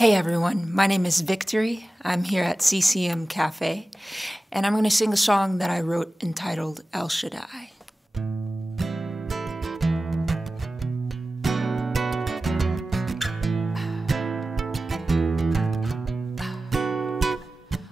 Hey everyone, my name is Victory. I'm here at CCM Cafe, and I'm going to sing a song that I wrote entitled El Shaddai.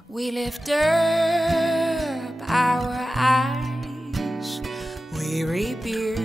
We lift up our eyes, we rebuke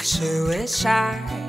suicide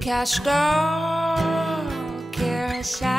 cast all care aside.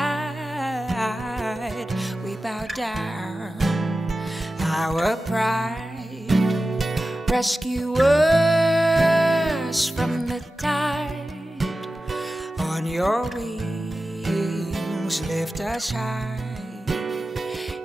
We bow down our pride. Rescue us from the tide. On your wings, lift us high.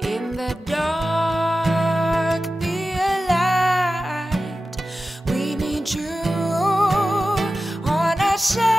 In the dark, be a light. We need you on our side.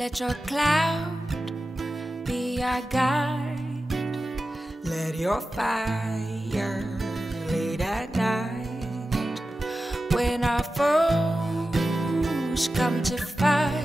Let your cloud be our guide. Let your fire lead at night. When our foes come to fight,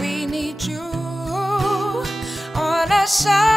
we need you on our side.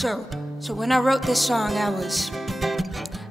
So, so when I wrote this song, I was,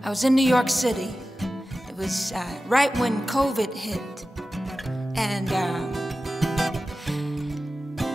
I was in New York City. It was uh, right when COVID hit, and um,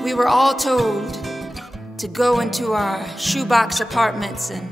we were all told to go into our shoebox apartments and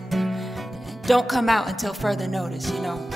don't come out until further notice. You know,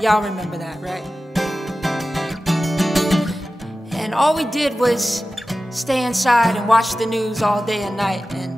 y'all remember that, right? And all we did was stay inside and watch the news all day and night and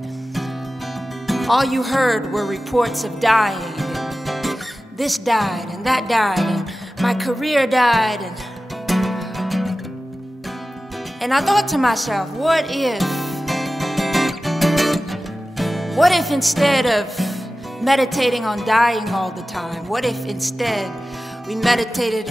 all you heard were reports of dying. This died, and that died, and my career died. And, and I thought to myself, what if, what if instead of meditating on dying all the time, what if instead we meditated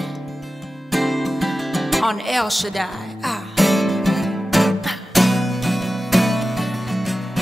on El Shaddai? Ah.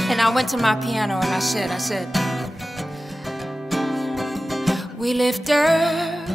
And I went to my piano and I said, I said, We lift up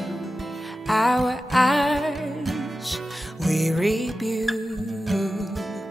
our eyes, we rebuke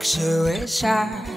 suicide,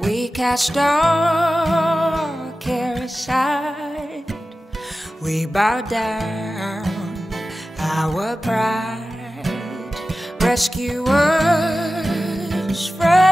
we cast all care aside, we bow down our pride, rescue us from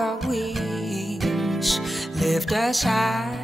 your wings, lift us high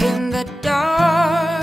in the dark,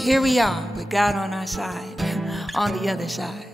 here we are with God on our side. on the other side.